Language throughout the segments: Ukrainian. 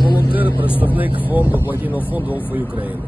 представник фонду благодійного фонду All Ukraine.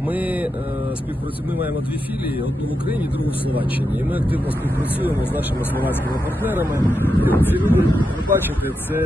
Ми е, співпрацюємо. Ми маємо дві філії: одну в Україні, другу в Словаччині. І ми активно співпрацюємо з нашими словацькими партнерами. Ці люди, ви бачите, це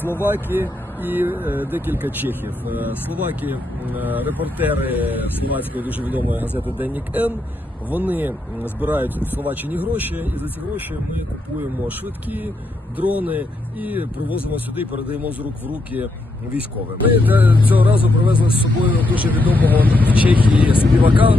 словаки і е, декілька чехів. Е, Словаки, е, репортери словацької дуже відомої газети Деннік Н. Вони збирають в Словаччині гроші, і за ці гроші ми купуємо швидкі, дрони і привозимо сюди передаємо з рук в руки військовим. Ми цього разу привезли з собою дуже відомого в Чехії співака.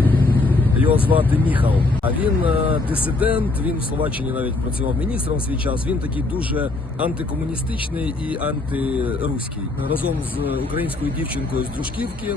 Його звати Міхал. А він е, дисидент. Він в Словаччині навіть працював міністром в свій час. Він такий дуже антикомуністичний і антируський. Разом з українською дівчинкою з дружківки.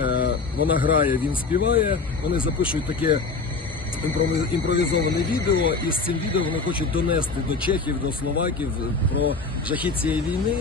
е, Вона грає, він співає. Вони запишуть таке імпровізоване відео, і з цим відео вони хочуть донести до чехів, до словаків про жахіт цієї війни.